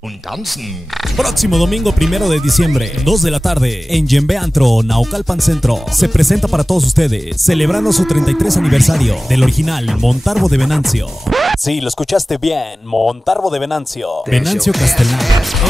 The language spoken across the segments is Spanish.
und tanzen. Próximo domingo primero de diciembre, 2 de la tarde, en Yembe Antro, Naucalpan Centro. Se presenta para todos ustedes, celebrando su 33 aniversario del original Montarbo de Venancio. Sí, lo escuchaste bien, Montarbo de Venancio. Venancio Castellano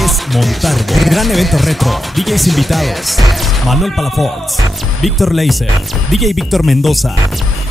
es Montarbo. Gran evento retro, DJs invitados. Manuel Palafox, Víctor Leiser, DJ Víctor Mendoza,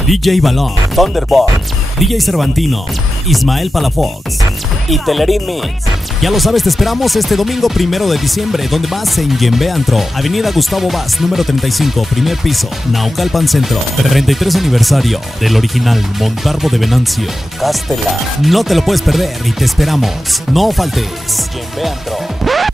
DJ Balón, Thunderbolt, DJ Cervantino, Ismael Palafox y Telerín Mix. Ya lo sabes, te esperamos este domingo primero de diciembre, donde vas en Yembe Antro, Avenida Gustavo Vaz, número 35, primer piso, Naucalpan Centro. 33 aniversario del original Montarbo de Venancio, Castela. No te lo puedes perder y te esperamos. No faltes. Yembe Antro.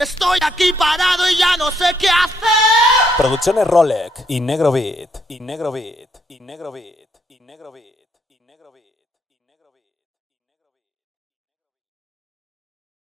Estoy aquí parado y ya no sé qué hacer. Producciones Rolex y Negro Beat, y Negro Beat, y Negro Beat, y Negro Beat.